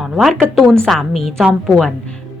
อนวาดการ์ตูนสามหมีจอมป่วน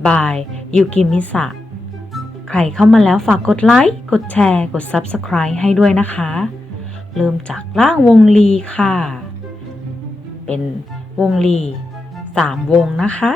บายยูกิมิสะ ใครเข้ามาแล้วฝากกดไลค์ กดแชร์ กด Subscribe ให้ด้วยนะคะ เริ่มจากร่างวงลีค่ะ เป็นวงลีสามวงนะคะ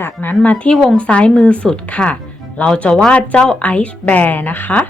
จากนั้นมาที่วงซ้ายมือสุดค่ะ เราจะวาดเจ้าไอซ์แบร์นะคะ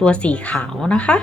ตัวสีขาวนะคะ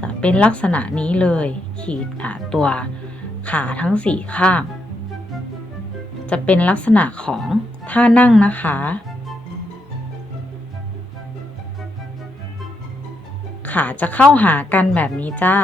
จะเป็นลักษณะนี้เลย ขีดตัวขาทั้งสี่ข้าง จะเป็นลักษณะของท่านั่งนะคะ ขาจะเข้าหากันแบบนี้จ้า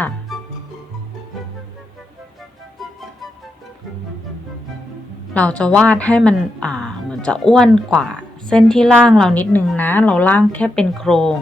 เราจะวาดให้มันอ่าเหมือนจะอ้วนกว่าเส้นที่ล่างเรานิดนึงนะ เราล่างแค่เป็นโครง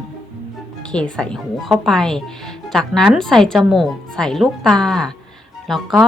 ใส่หูเข้าไป จากนั้นใส่จมูก ใส่ลูกตา แล้วก็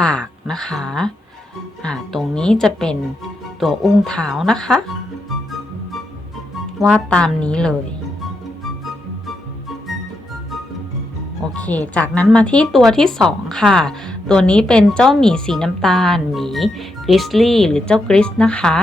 ปากนะคะอ่าตรงนี้จะเป็นตัวอุ้งเท้านะคะ วาดตามนี้เลย โอเค จากนั้นมาที่ตัวที่สองค่ะ ตัวนี้เป็นเจ้าหมีสีน้ำตาล หมีกริซลี่หรือเจ้ากริสนะคะ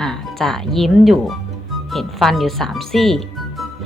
อ่าจะยิ้มอยู่ เห็นฟันอยู่สามซี่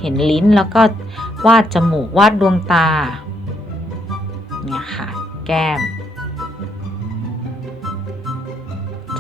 เห็นลิ้นแล้วก็วาดจมูกวาดดวงตา เนี่ยค่ะ แก้ม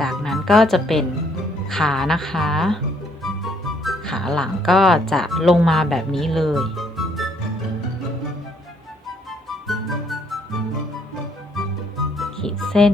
จากนั้นก็จะเป็นขานะคะ ขาหลังก็จะลงมาแบบนี้เลยขีดเส้น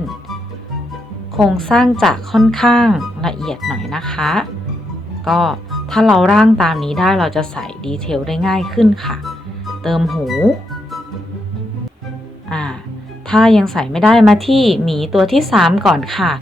โครงสร้างจะค่อนข้างละเอียดหน่อยนะคะ ก็ถ้าเราร่างตามนี้ได้เราจะใส่ดีเทลได้ง่ายขึ้นค่ะ เติมหูอ่าถ้ายังใส่ไม่ได้มาที่หมีตัวที่ 3 ก่อนค่ะ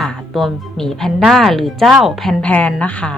อ่าตัวหมีแพนด้าหรือเจ้าแพนแพนนะคะ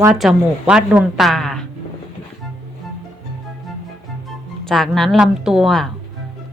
วาดจมูกวาดดวงตา จากนั้นลำตัว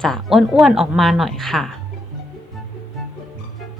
จะอ้วนๆออกมาหน่อยค่ะ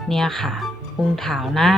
เนี่ยค่ะ พุงเท้าหน้า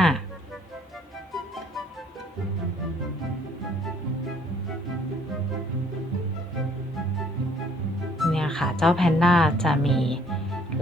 เนี่ยค่ะ เจ้าแพนด้าจะมี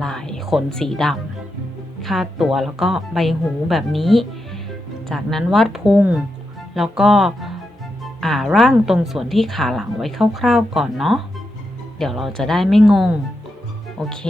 ลายขนสีดำคาดตัวแล้วก็ใบหูแบบนี้ จากนั้นวาดพุง แล้วก็อาร่างตรงส่วนที่ขาหลังไว้คร่าวๆก่อนเนาะ เดี๋ยวเราจะได้ไม่งง โอเค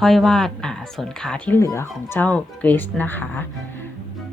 ค่อยวาดอ่าส่วนขาที่เหลือของเจ้ากริสนะคะ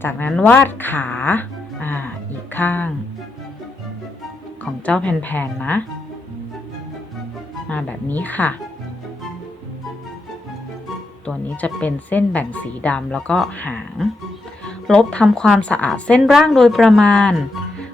จากนั้นวาดขาอ่าอีกข้าง ของเจ้าแผ่นๆนะมาแบบนี้ค่ะ ตัวนี้จะเป็นเส้นแบ่งสีดำแล้วก็หาง ลบทำความสะอาดเส้นร่างโดยประมาณ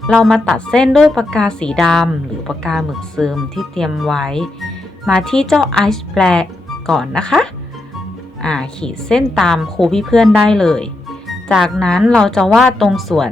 เรามาตัดเส้นด้วยปากกาสีดำหรือปากกาหมึกซึมที่เตรียมไว้ มาที่เจ้าไอซ์แปลก่อนนะคะ อ่าขีดเส้นตามครูพี่เพื่อนได้เลย จากนั้นเราจะวาดตรงส่วน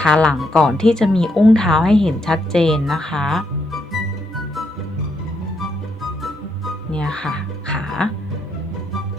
ขาหลังก่อนที่จะมีอุ้งเท้าให้เห็นชัดเจนนะคะ เนี่ยค่ะ ขา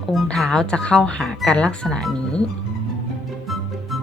อุ้งเท้าจะเข้าหากันลักษณะนี้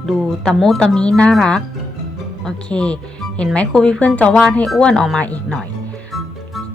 ดูตะมุตะมิน่ารัก โอเค เห็นไหมครูพี่เพื่อนจะวาดให้อ้วนออกมาอีกหน่อย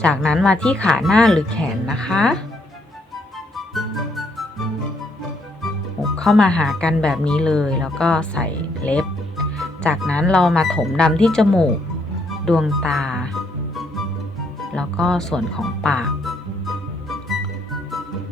จากนั้นมาที่ขาหน้าหรือแขนนะคะ เข้ามาหากันแบบนี้เลย แล้วก็ใส่เล็บ จากนั้นเรามาถมดำที่จมูก ดวงตา แล้วก็ส่วนของปาก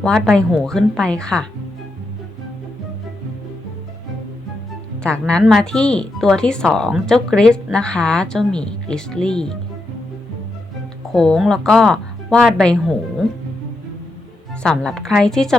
วาดใบหูขึ้นไปค่ะ จากนั้นมาที่ตัวที่สองเจ้ากริสนะคะ เจ้าหมีกริสลี่ โค้งแล้วก็วาดใบหู สำหรับใครที่จะ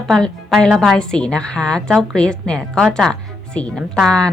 ไประระบายสีนะคะ เจ้ากริสเนี่ยก็จะสีน้ำตาล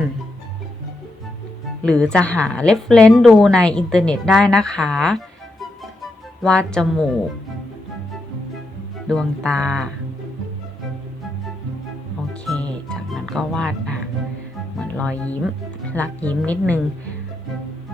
หรือจะหาเรฟเลนซ์ดูในอินเทอร์เน็ตได้นะคะ วาดจมูก ดวงตา โอเค จากนั้นก็วาดอะเหมือนรอยยิ้มลักยิ้มนิดนึง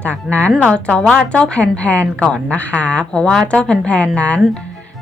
จากนั้นเราจะวาดเจ้าแพนๆก่อนนะคะ เพราะว่าเจ้าแพนๆนั้น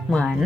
เหมือน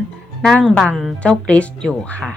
นั่งบังเจ้ากริสอยู่ค่ะ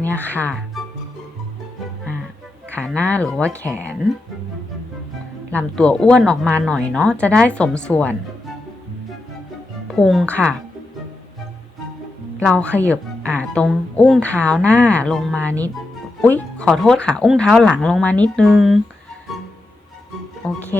เนี่ยค่ะขาหน้าหรือว่าแขนลำตัวอ้วนออกมาหน่อยเนาะจะได้สมส่วน พุงค่ะ เราขยับอ่าตรงอุ้งเท้าหน้าลงมานิด อุ๊ย ขอโทษค่ะ อุ้งเท้าหลังลงมานิดนึง โอเค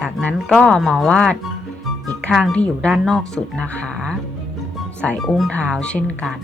จากนั้นก็มาวาด ข้างที่อยู่ด้านนอกสุดนะคะ ใส่อุ้งเท้าเช่นกัน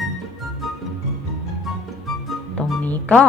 ตรงนี้ก็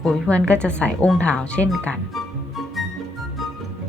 ครูเพื่อนก็จะใส่อุ้งเท้าเช่นกัน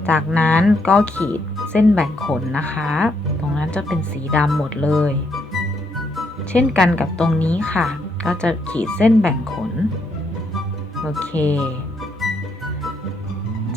จากนั้นก็ขีดเส้นแบ่งขนนะคะ ตรงนั้นจะเป็นสีดำหมดเลย เช่นกันกับตรงนี้ค่ะ ก็จะขีดเส้นแบ่งขน โอเค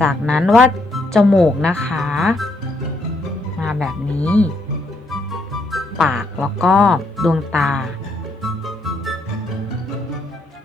จากนั้นวาดจมูกนะคะ มาแบบนี้ ปากแล้วก็ดวงตา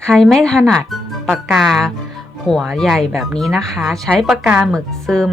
ใครไม่ถนัดปากกาหัวใหญ่แบบนี้นะคะ ใช้ปากกาหมึกซึม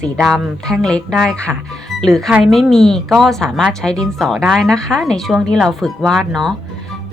สีดำแท่งเล็กได้ค่ะ หรือใครไม่มีก็สามารถใช้ดินสอได้นะคะ ในช่วงที่เราฝึกวาดเนาะ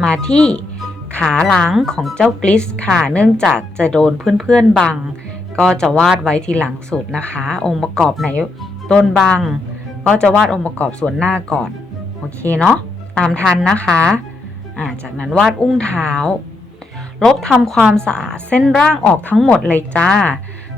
มาที่ขาหลังของเจ้ากลิสค่ะ เนื่องจากจะโดนเพื่อนๆบัง ก็จะวาดไว้ทีหลังสุดนะคะ องค์ประกอบไหนโดนบัง ก็จะวาดองค์ประกอบส่วนหน้าก่อน โอเคเนาะตามทันนะคะอ่าจากนั้นวาดอุ้งเท้า ลบทำความสะอาดเส้นร่างออกทั้งหมดเลยจ้า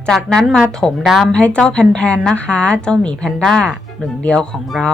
จากนั้นมาถมดำให้เจ้าแพนๆนะคะ เจ้าหมีแพนด้าหนึ่งเดียวของเรา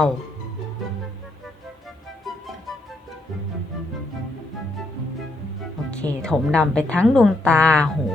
โอเคถมดำไปทั้งดวงตาหู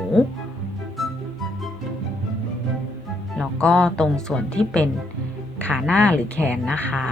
แล้วก็ตรงส่วนที่เป็น ขาหน้าหรือแขนนะคะ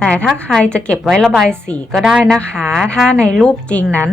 แต่ถ้าใครจะเก็บไว้ระบายสีก็ได้นะคะ ถ้าในรูปจริงนั้น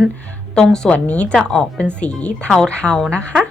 ตรงส่วนนี้จะออกเป็นสีเทาๆนะคะ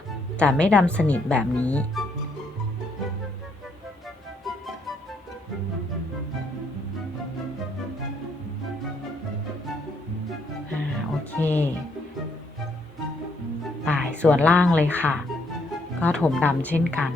จะไม่ดำสนิทแบบนี้โอเคปลายส่วนล่างเลยค่ะ ก็ถมดำเช่นกัน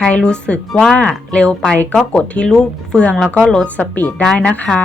ใครรู้สึกว่าเร็วไปก็กดที่ลูกเฟืองแล้วก็ลดสปีดได้นะคะ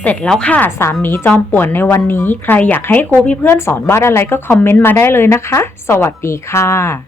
เสร็จแล้วค่ะสามหมีจอมป่วนในวันนี้ ใครอยากให้ครูพี่เพื่อนสอนวาดอะไรก็คอมเมนต์มาได้เลยนะคะ สวัสดีค่ะ